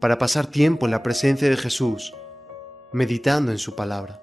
Para pasar tiempo en la presencia de Jesús, meditando en su palabra.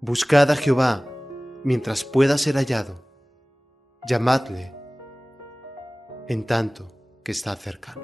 Buscad a Jehová mientras pueda ser hallado. Llamadle en tanto que está cercano.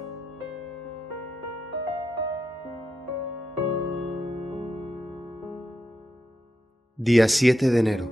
Día 7 de enero.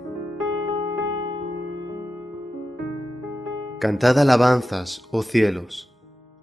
Cantad alabanzas, oh cielos,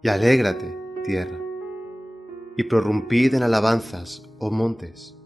y alégrate, tierra, y prorrumpid en alabanzas, oh montes,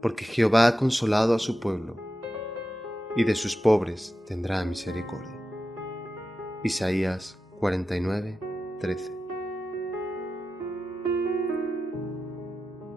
porque Jehová ha consolado a su pueblo, y de sus pobres tendrá misericordia. Isaías 49, 13.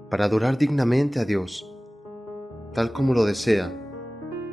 Para adorar dignamente a Dios, tal como lo desea,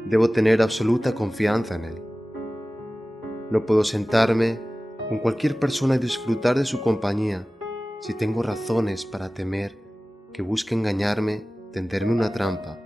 debo tener absoluta confianza en Él. No puedo sentarme con cualquier persona y disfrutar de su compañía si tengo razones para temer que busque engañarme, tenderme una trampa,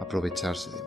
aprovecharse de mí.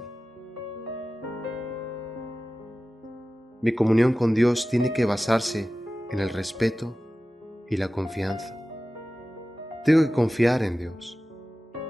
Mi comunión con Dios tiene que basarse en el respeto y la confianza. Tengo que confiar en Dios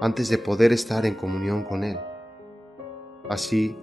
antes de poder estar en comunión con Él. Así,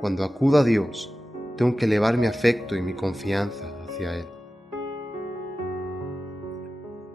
cuando acudo a Dios, tengo que elevar mi afecto y mi confianza Él.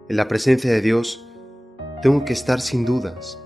En la presencia de Dios, tengo que estar sin dudas,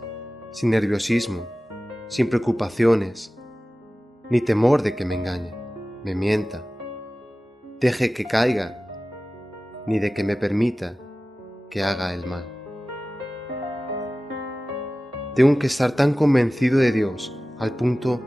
sin nerviosismo, sin preocupaciones, ni temor de que me engañe, me mienta, deje que caiga, ni de que me permita que haga el mal. Tengo que estar tan convencido de Dios al punto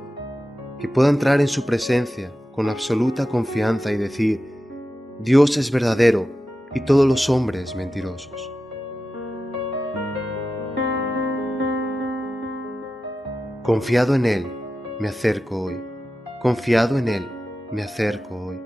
que pueda entrar en su presencia con absoluta confianza y decir, Dios es verdadero y todos los hombres mentirosos. Confiado en Él, me acerco hoy. Confiado en Él, me acerco hoy.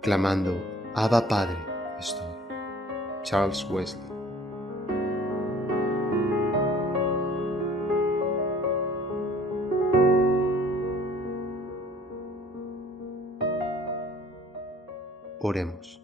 Clamando, Abba Padre, estoy. Charles Wesley. Oremos.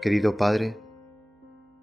Querido Padre,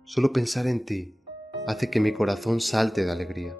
solo pensar en ti hace que mi corazón salte de alegría,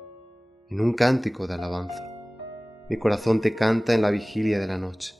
en un cántico de alabanza. Mi corazón te canta en la vigilia de la noche.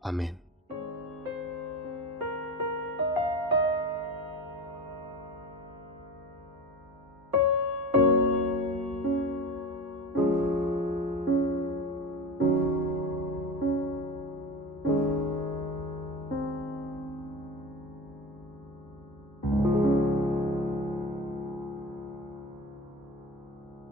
Amén.